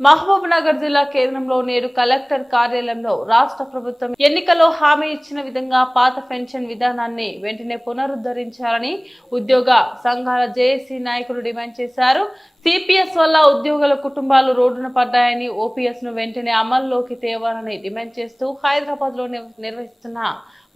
మహబూబ్ నగర్ జిల్లా కేంద్రంలో నేడు కలెక్టర్ కార్యాలయంలో రాష్ట్ర ప్రభుత్వం ఎన్నికల్లో హామీ ఇచ్చిన విధంగా పాత పెన్షన్ విధానాన్ని వెంటనే పునరుద్ధరించాలని ఉద్యోగ సంఘాల జేఏసీ నాయకులు డిమాండ్ చేశారు. సిపిఎస్ వల్ల ఉద్యోగుల కుటుంబాలు రోడ్డున పడ్డాయని ఓపీఎస్ను వెంటనే అమల్లోకి తేవాలని డిమాండ్ చేస్తూ హైదరాబాద్లో నిర్వహిస్తున్న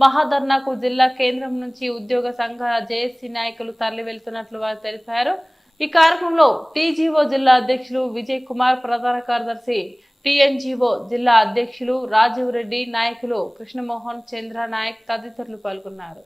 మహాధర్నాకు జిల్లా కేంద్రం నుంచి ఉద్యోగ సంఘాల జేఏసీ నాయకులు తరలి వెళ్తున్నట్లు వారు తెలిపారు. ఈ కార్యక్రమంలో టీజీఓ జిల్లా అధ్యక్షులు విజయ్ కుమార్ ప్రధాన కార్యదర్శి టీఎన్జీఓ జిల్లా అధ్యక్షులు రాజీవ్ రెడ్డి నాయకులు కృష్ణమోహన్ చంద్ర నాయక్ తదితరులు పాల్గొన్నారు.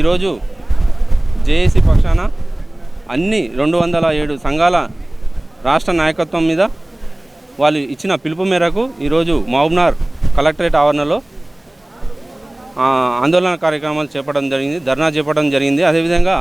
ఈరోజు జేఏసీ పక్షాన అన్ని రెండు వందల ఏడు సంఘాల రాష్ట్ర నాయకత్వం మీద వాళ్ళు ఇచ్చిన పిలుపు మేరకు ఈరోజు మహబూబ్నార్ కలెక్టరేట్ ఆవరణలో ఆందోళన కార్యక్రమాలు చేపట్టడం జరిగింది ధర్నా చేపట్టడం జరిగింది. అదేవిధంగా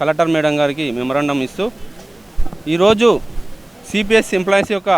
కలెక్టర్ మేడం గారికి మెమరాండం ఇస్తూ ఈరోజు సిపిఎస్ ఎంప్లాయీస్ యొక్క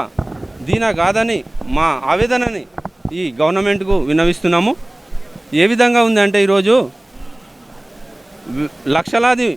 దీన కాదని మా ఆవేదనని ఈ గవర్నమెంట్కు విన్నవిస్తున్నాము. ఏ విధంగా ఉందంటే ఈరోజు లక్షలాది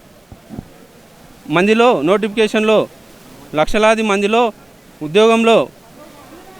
మందిలో నోటిఫికేషన్లో లక్షలాది మందిలో ఉద్యోగంలో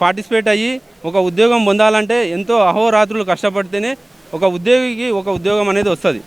పార్టిసిపేట్ అయ్యి ఒక ఉద్యోగం పొందాలంటే ఎంతో అహోరాత్రులు కష్టపడితేనే ఒక ఉద్యోగికి ఒక ఉద్యోగం అనేది వస్తుంది.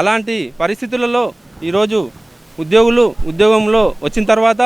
అలాంటి పరిస్థితులలో ఈరోజు ఉద్యోగులు ఉద్యోగంలో వచ్చిన తర్వాత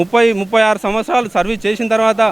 ముప్పై ముప్పై ఆరు సంవత్సరాలు సర్వీస్ చేసిన తర్వాత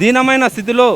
దీనమైన స్థితిలో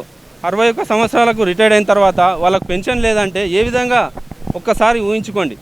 అరవై ఒక్క సంవత్సరాలకు రిటైర్డ్ అయిన తర్వాత వాళ్ళకు పెన్షన్ లేదంటే ఏ విధంగా ఒక్కసారి ఊహించుకోండి.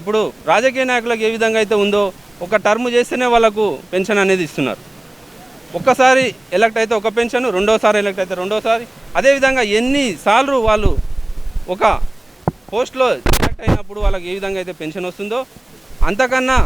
ఇప్పుడు రాజకీయ నాయకులకు ఏ విధంగా అయితే ఉందో ఒక టర్మ్ చేస్తేనే వాళ్ళకు పెన్షన్ అనేది ఇస్తున్నారు. ఒక్కసారి ఎలక్ట్ అయితే ఒక పెన్షన్ రెండోసారి ఎలక్ట్ అయితే రెండోసారి. అదేవిధంగా ఎన్నిసార్లు వాళ్ళు ఒక పోస్ట్లో సెలెక్ట్ అయినప్పుడు వాళ్ళకి ఏ విధంగా అయితే పెన్షన్ వస్తుందో అంతకన్నా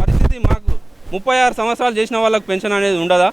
పరిస్థితి మాకు ముప్పై ఆరు సంవత్సరాలు చేసిన వాళ్ళకి పెన్షన్ అనేది ఉండదా?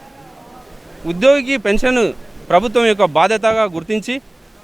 ఉద్యోగికి పెన్షన్ ప్రభుత్వం యొక్క బాధ్యతగా గుర్తించి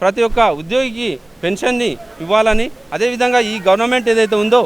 ప్రతి ఒక్క ఉద్యోగికి పెన్షన్ని ఇవ్వాలని అదేవిధంగా ఈ గవర్నమెంట్ ఏదైతే ఉందో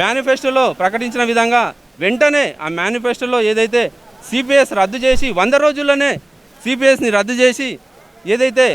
మేనిఫెస్టోలో ప్రకటించిన విధంగా వెంటనే ఆ మేనిఫెస్టోలో ఏదైతే సిపిఎస్ రద్దు చేసి వంద రోజుల్లోనే సిపిఎస్ని రద్దు చేసి ఏదైతే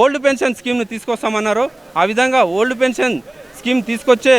ఓల్డ్ పెన్షన్ స్కీమ్ని తీసుకొస్తామన్నారో ఆ విధంగా ఓల్డ్ పెన్షన్ స్కీమ్ తీసుకొచ్చే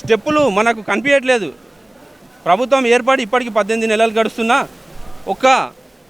స్టెప్పులు మనకు కనిపించట్లేదు. ప్రభుత్వం ఏర్పడి ఇప్పటికి పద్దెనిమిది నెలలు గడుస్తున్నా ఒక్క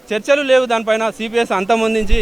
చర్చలు లేవు దానిపైన సిపిఎస్ అంతమొందించి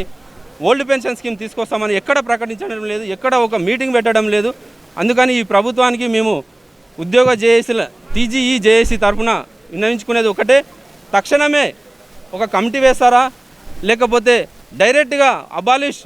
ఓల్డ్ పెన్షన్ స్కీమ్ తీసుకొస్తామని ఎక్కడ ప్రకటించడం లేదు ఎక్కడ ఒక మీటింగ్ పెట్టడం లేదు. అందుకని ఈ ప్రభుత్వానికి మేము ఉద్యోగ జేఏసీల టీజీఈ జేఏసీ తరఫున విన్నవించుకునేది ఒకటే. తక్షణమే ఒక కమిటీ వేస్తారా? లేకపోతే డైరెక్ట్గా అబాలిష్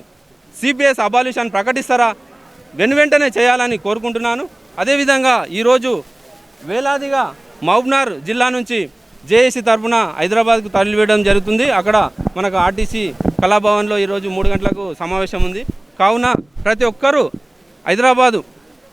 సిపిఎస్ అబాలిష్ అని ప్రకటిస్తారా? వెను వెంటనే చేయాలని కోరుకుంటున్నాను. అదేవిధంగా ఈరోజు వేలాదిగా మహబూబ్నార్ జిల్లా నుంచి జేఏసీ తరఫున హైదరాబాద్కు తరలివేయడం జరుగుతుంది. అక్కడ మనకు ఆర్టీసీ కళాభవన్లో ఈరోజు మూడు గంటలకు సమావేశం ఉంది. కావున ప్రతి ఒక్కరూ హైదరాబాదు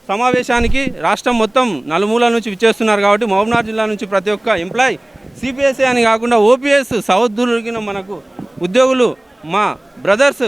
సమావేశానికి రాష్ట్రం మొత్తం నలుమూల నుంచి విచ్చేస్తున్నారు కాబట్టి మహబూబ్నార్ జిల్లా నుంచి ప్రతి ఒక్క ఎంప్లాయ్ సిపిఎస్ఏ అని కాకుండా ఓపీఎస్ సౌత్ మనకు ఉద్యోగులు మా బ్రదర్స్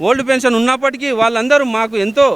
ఓల్డ్ పెన్షన్ ఉన్నప్పటికీ వాళ్ళందరూ మాకు ఎంతో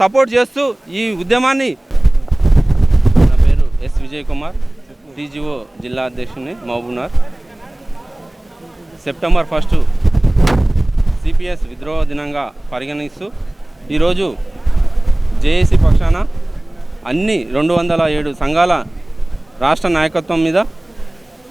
సపోర్ట్ చేస్తూ ఈ ఉద్యమాన్ని నా పేరు ఎస్ విజయ్ కుమార్ టీజీఓ జిల్లా అధ్యక్షుని మహబూబ్నార్ సెప్టెంబర్ ఫస్ట్ సిపిఎస్ విద్రోహ దినంగా పరిగణిస్తూ ఈరోజు జేఏసీ పక్షాన అన్ని రెండు వందల ఏడు సంఘాల రాష్ట్ర నాయకత్వం మీద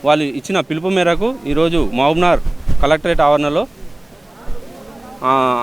వాళ్ళు ఇచ్చిన పిలుపు మేరకు ఈరోజు మహబూబ్నార్ కలెక్టరేట్ ఆవరణలో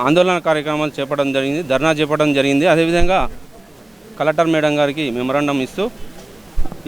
ఆందోళన కార్యక్రమాలు చేపడం జరిగింది ధర్నా చేపడం జరిగింది. అదేవిధంగా కలెక్టర్ మేడం గారికి మెమరాండం ఇస్తూ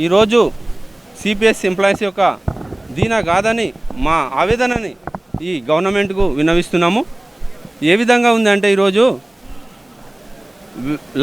ఈరోజు సిపిఎస్ ఎంప్లాయీస్ యొక్క దీన కాదని మా ఆవేదనని ఈ గవర్నమెంట్కు విన్నవిస్తున్నాము. ఏ విధంగా ఉందంటే ఈరోజు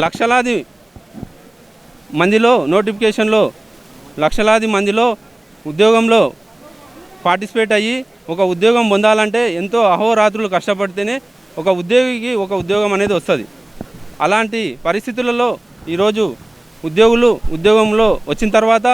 లక్షలాది మందిలో నోటిఫికేషన్లో లక్షలాది మందిలో ఉద్యోగంలో పార్టిసిపేట్ అయ్యి ఒక ఉద్యోగం పొందాలంటే ఎంతో అహోరాత్రులు కష్టపడితేనే ఒక ఉద్యోగికి ఒక ఉద్యోగం అనేది వస్తుంది. అలాంటి పరిస్థితులలో ఈరోజు ఉద్యోగులు ఉద్యోగంలో వచ్చిన తర్వాత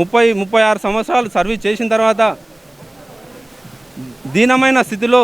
ముప్పై ముప్పై ఆరు సంవత్సరాలు సర్వీస్ చేసిన తర్వాత దీనమైన స్థితిలో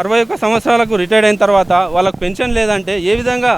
అరవై ఒక్క సంవత్సరాలకు రిటైర్డ్ అయిన తర్వాత వాళ్ళకు పెన్షన్ లేదంటే ఏ విధంగా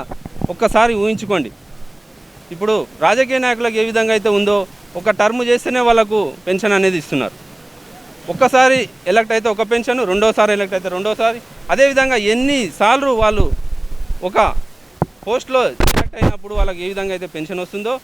ఒక్కసారి ఊహించుకోండి. ఇప్పుడు రాజకీయ నాయకులకు ఏ విధంగా అయితే ఉందో ఒక టర్మ్ చేస్తేనే వాళ్ళకు పెన్షన్ అనేది ఇస్తున్నారు. ఒక్కసారి ఎలక్ట్ అయితే ఒక పెన్షన్ రెండోసారి ఎలక్ట్ అయితే రెండోసారి. అదేవిధంగా ఎన్నిసార్లు వాళ్ళు ఒక పోస్ట్లో ఎలక్ట్ అయినప్పుడు వాళ్ళకి ఏ విధంగా అయితే పెన్షన్ వస్తుందో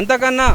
అంతకన్నా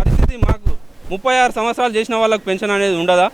పరిస్థితి మాకు ముప్పై ఆరు సంవత్సరాలు చేసిన వాళ్ళకు పెన్షన్ అనేది ఉండదా?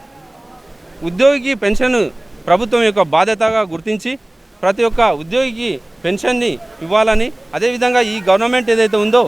ఉద్యోగికి పెన్షన్ ప్రభుత్వం యొక్క బాధ్యతగా గుర్తించి ప్రతి ఒక్క ఉద్యోగికి పెన్షన్ని ఇవ్వాలని అదేవిధంగా ఈ గవర్నమెంట్ ఏదైతే ఉందో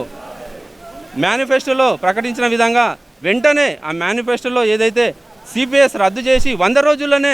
మేనిఫెస్టోలో ప్రకటించిన విధంగా వెంటనే ఆ మేనిఫెస్టోలో ఏదైతే సిపిఎస్ రద్దు చేసి వంద రోజుల్లోనే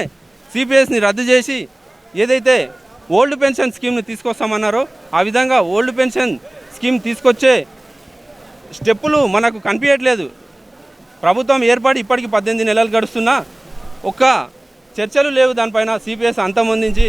సిపిఎస్ని రద్దు చేసి ఏదైతే ఓల్డ్ పెన్షన్ స్కీమ్ని తీసుకొస్తామన్నారో ఆ విధంగా ఓల్డ్ పెన్షన్ స్కీమ్ తీసుకొచ్చే స్టెప్పులు మనకు కనిపించట్లేదు. ప్రభుత్వం ఏర్పడి ఇప్పటికి పద్దెనిమిది నెలలు గడుస్తున్నా ఒక్క చర్చలు లేవు దానిపైన సిపిఎస్ అంతమొందించి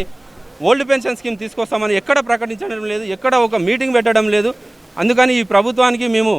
ఓల్డ్ పెన్షన్ స్కీమ్ తీసుకొస్తామని ఎక్కడ ప్రకటించడం లేదు ఎక్కడ ఒక మీటింగ్ పెట్టడం లేదు. అందుకని ఈ ప్రభుత్వానికి మేము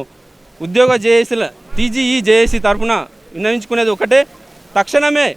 ఉద్యోగ జేఏసీల టీజీఈ జేఏసీ తరఫున విన్నవించుకునేది ఒకటే. తక్షణమే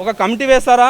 ఒక కమిటీ వేస్తారా?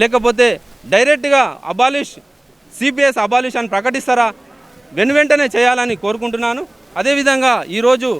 లేకపోతే డైరెక్ట్గా అబాలిష్ సిపిఎస్ అబాలిష్ అని ప్రకటిస్తారా? వెను వెంటనే చేయాలని కోరుకుంటున్నాను. అదేవిధంగా ఈరోజు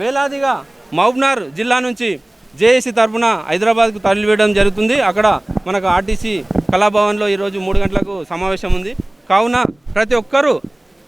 వేలాదిగా మహబ్నార్ జిల్లా నుంచి జేఏసీ తరఫున హైదరాబాద్కు తరలివేయడం జరుగుతుంది. అక్కడ మనకు ఆర్టీసీ కళాభవన్లో ఈరోజు మూడు గంటలకు సమావేశం ఉంది. కావున ప్రతి ఒక్కరూ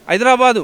హైదరాబాదు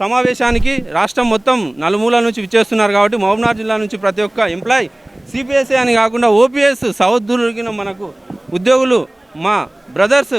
సమావేశానికి రాష్ట్రం మొత్తం నలుమూల నుంచి విచ్చేస్తున్నారు కాబట్టి మహబూబ్నగర్ జిల్లా నుంచి ప్రతి ఒక్క ఎంప్లాయ్ సిపిఎస్ఏ అని కాకుండా ఓపీఎస్ సౌదూరిగిన మనకు ఉద్యోగులు మా బ్రదర్స్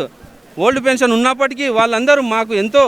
ఓల్డ్ పెన్షన్ ఉన్నప్పటికీ వాళ్ళందరూ మాకు ఎంతో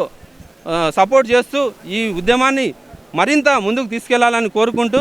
సపోర్ట్ చేస్తూ ఈ ఉద్యమాన్ని మరింత ముందుకు తీసుకెళ్ళాలని కోరుకుంటూ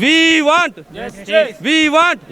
వి వాంట్ వి వాంట్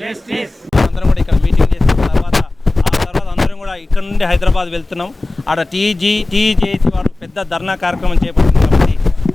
అందరం కూడా ఇక్కడ మీటింగ్ చేసిన తర్వాత ఆ తర్వాత అందరం కూడా ఇక్కడ నుండి హైదరాబాద్ వెళ్తున్నాం. ఆడ టీజీ టీజేసి వారు పెద్ద ధర్నా కార్యక్రమం చేపడుతుంది కాబట్టి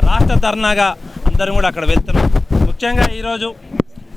రాష్ట్ర ధర్నాగా అందరం కూడా అక్కడ వెళ్తున్నాం. ముఖ్యంగా ఈరోజు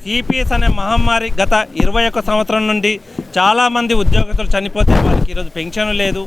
సిపిఎస్ అనే మహమ్మారి గత ఇరవై ఒక్క సంవత్సరం నుండి చాలామంది ఉద్యోగస్తులు చనిపోతే వాళ్ళకి ఈరోజు పెన్షన్ లేదు.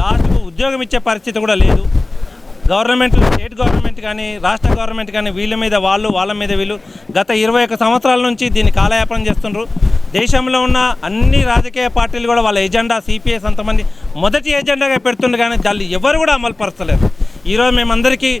లాస్ట్కు ఉద్యోగం ఇచ్చే పరిస్థితి కూడా లేదు. గవర్నమెంట్ స్టేట్ గవర్నమెంట్ కానీ రాష్ట్ర గవర్నమెంట్ కానీ వీళ్ళ మీద వాళ్ళు వాళ్ళ మీద వీళ్ళు గత ఇరవై ఒక్క సంవత్సరాల నుంచి దీన్ని కాలయాపనం చేస్తుండ్రు. దేశంలో ఉన్న అన్ని రాజకీయ పార్టీలు కూడా వాళ్ళ ఎజెండా సిపిఎస్ అంతమంది మొదటి ఎజెండాగా పెడుతుండే కానీ దాన్ని ఎవరు కూడా అమలు పరచలేరు ఈరోజు మేమందరికీ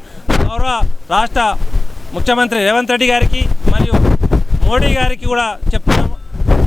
గౌరవ రాష్ట్ర ముఖ్యమంత్రి రేవంత్ రెడ్డి గారికి మరియు మోడీ గారికి కూడా చెప్తున్నాము.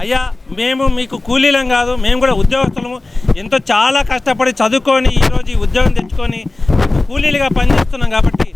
అయ్యా మేము మీకు కూలీలం కాదు మేము కూడా ఉద్యోగస్తులము. ఎంతో చాలా కష్టపడి చదువుకొని ఈరోజు ఈ ఉద్యోగం తెచ్చుకొని కూలీలుగా పనిచేస్తున్నాం కాబట్టి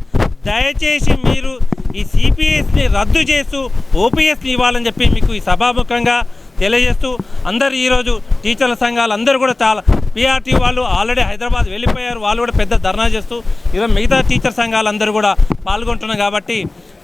దయచేసి మీరు ఈ సిపిఎస్ని రద్దు చేస్తూ ఓపీఎస్ని ఇవ్వాలని చెప్పి మీకు ఈ సభాముఖంగా తెలియజేస్తూ అందరు ఈరోజు టీచర్ల సంఘాలు అందరూ కూడా చాలా పీఆర్టీ వాళ్ళు ఆల్రెడీ హైదరాబాద్ వెళ్ళిపోయారు. వాళ్ళు కూడా పెద్ద ధర్నా చేస్తూ ఈరోజు మిగతా టీచర్ సంఘాలు అందరూ కూడా పాల్గొంటున్నారు కాబట్టి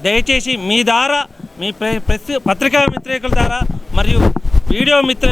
దయచేసి మీ ద్వారా మీ ప్రెస్ పత్రికా మిత్రికల ద్వారా మరియు వీడియో మిత్ర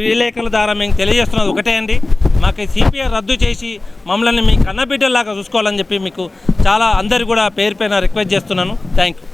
విలేకరుల ద్వారా మేము తెలియజేస్తున్నది ఒకటే అండి. మాకు సిపిఐ రద్దు చేసి మమ్మల్ని మీ కన్నబిడ్డలాగా చూసుకోవాలని చెప్పి మీకు చాలా అందరు కూడా పేరు పైన రిక్వెస్ట్ చేస్తున్నాను. థ్యాంక్ యూ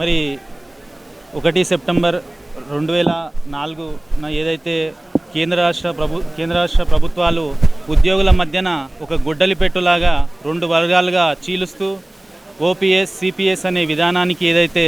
మరి ఒకటి సెప్టెంబర్ రెండు వేల నాలుగున ఏదైతే కేంద్ర రాష్ట్ర ప్రభు కేంద్ర రాష్ట్ర ప్రభుత్వాలు ఉద్యోగుల మధ్యన ఒక గుడ్డలి పెట్టులాగా రెండు వర్గాలుగా చీలుస్తూ ఓపీఎస్ సిపిఎస్ అనే విధానానికి ఏదైతే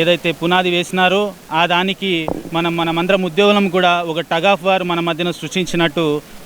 ఏదైతే పునాది వేసినారో ఆ దానికి మనం మనమందరం ఉద్యోగులం కూడా ఒక టగ్ ఆఫ్ వార్ మన మధ్యన సృష్టించినట్టు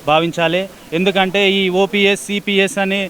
భావించాలి. ఎందుకంటే ఈ ఓపీఎస్ సిపిఎస్ అనే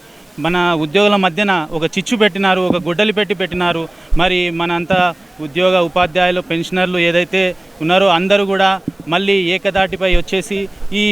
మన ఉద్యోగుల మధ్యన ఒక చిచ్చు పెట్టినారు ఒక గుడ్డలి పెట్టి పెట్టినారు. మరి మనంతా ఉద్యోగ ఉపాధ్యాయులు పెన్షనర్లు ఏదైతే ఉన్నారో అందరూ కూడా మళ్ళీ ఏకదాటిపై వచ్చేసి ఈ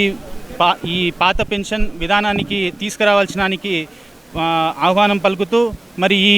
పా ఈ పాత పెన్షన్ విధానానికి తీసుకురావాల్సినానికి ఆహ్వానం పలుకుతూ మరి ఈ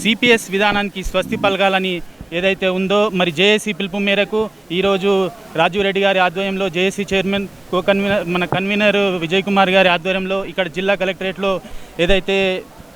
సిపిఎస్ విధానానికి స్వస్తి పలగాలని ఏదైతే ఉందో మరి జేఏసీ పిలుపు మేరకు ఈరోజు రాజీవ్ రెడ్డి గారి ఆధ్వర్యంలో జేఏసీ చైర్మన్ కో కన్వీనర్ మన కన్వీనర్ విజయ్ కుమార్ గారి ఆధ్వర్యంలో ఇక్కడ జిల్లా కలెక్టరేట్లో ఏదైతే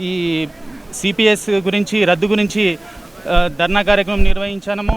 ఈ సిపిఎస్ గురించి రద్దు గురించి ధర్నా కార్యక్రమం నిర్వహించామో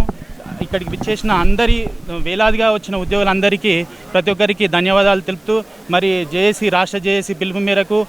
ఇక్కడికి విచ్చేసిన అందరి వేలాదిగా వచ్చిన ఉద్యోగులందరికీ ప్రతి ఒక్కరికి ధన్యవాదాలు తెలుపుతూ మరి జేఏసీ రాష్ట్ర జేఏసీ పిలుపు మేరకు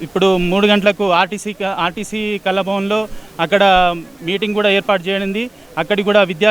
ఇప్పుడు మూడు గంటలకు ఆర్టీసీ క- ఆర్టీసీ కళభవన్లో అక్కడ మీటింగ్ కూడా ఏర్పాటు చేయనుంది. అక్కడికి కూడా విద్యా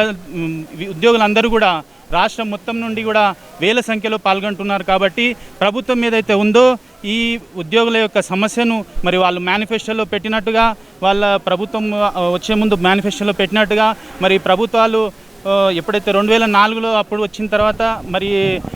ఉద్యోగులందరూ కూడా రాష్ట్రం మొత్తం నుండి కూడా వేల సంఖ్యలో పాల్గొంటున్నారు కాబట్టి ప్రభుత్వం ఏదైతే ఉందో ఈ ఉద్యోగుల యొక్క సమస్యను మరి వాళ్ళు మేనిఫెస్టోలో పెట్టినట్టుగా వాళ్ళ ప్రభుత్వం వచ్చే ముందు మేనిఫెస్టోలో పెట్టినట్టుగా మరి ప్రభుత్వాలు ఎప్పుడైతే రెండు వేల నాలుగులో అప్పుడు వచ్చిన తర్వాత మరి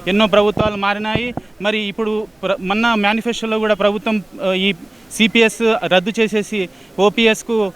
ఎన్నో ప్రభుత్వాలు మారినాయి. మరి ఇప్పుడు ప్ర- మొన్న మేనిఫెస్టోలో కూడా ప్రభుత్వం ఈ సిపిఎస్ రద్దు చేసేసి ఓపీఎస్కు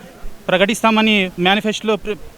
ప్రకటిస్తామని మేనిఫెస్టోలో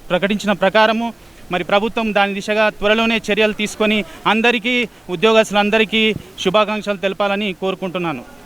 ప్రకటించిన ప్రకారము మరి ప్రభుత్వం దాని దిశగా త్వరలోనే చర్యలు తీసుకొని అందరికీ ఉద్యోగస్తులందరికీ శుభాకాంక్షలు తెలపాలని కోరుకుంటున్నాను.